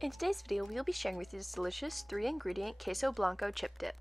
In today's video, we will be sharing with you this delicious 3-ingredient Queso Blanco chip dip.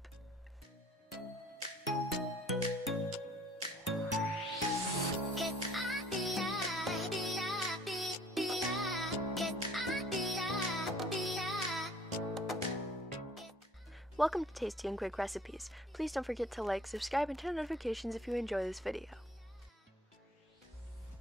Welcome to Tasty and Quick Recipes. Please don't forget to like, subscribe, and turn on notifications if you enjoy this video.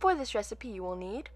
For this recipe you will need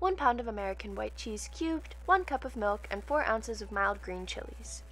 1 pound of American white cheese cubed, 1 cup of milk, and 4 ounces of mild green chilies.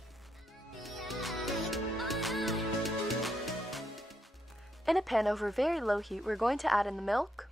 In a pan over very low heat, we're going to add in the milk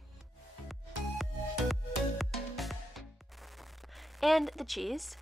and the cheese.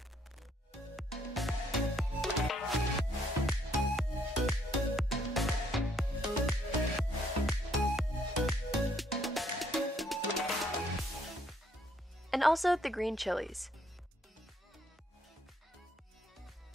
Also the green chilies.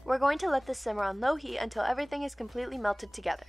We're going to let this simmer on low heat until everything is completely melted together.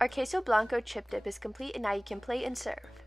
Our queso blanco chip dip is complete and now you can plate and serve.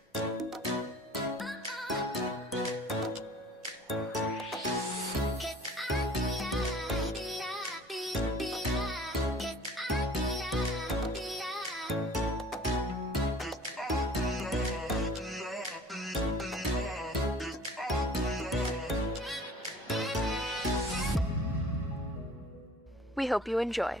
We hope you enjoy.